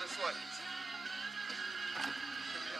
this way.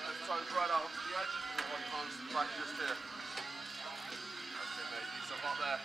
Left toes right out onto the edge. One toes back just here. That's it, mate. Use up there.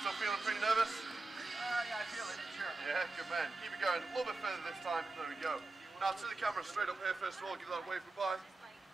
Still feeling pretty nervous? Uh, yeah, I feel it, sure. Yeah, good man. Keep it going. A little bit further this time. There we go. Now to the camera, straight up here first of all. Give that wave goodbye.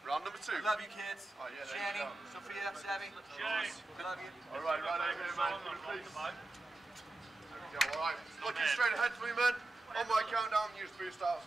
Round number two. I love you, kids. Oh, yeah, Shani, Sophia, Savvy. Shani. Love you. All right, right over here, man. Please. There we go. All right. Looking straight ahead for me, man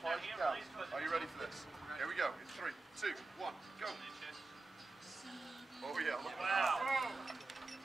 high as. Are you ready for this? Here we go. In three, two, one, go. Oh yeah, look at that.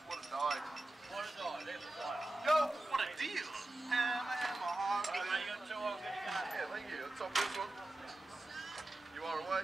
What a dive. What a dive. Yo, what a deal. Damn, damn, my heart. Yeah, thank you. I'll top this one. You are away.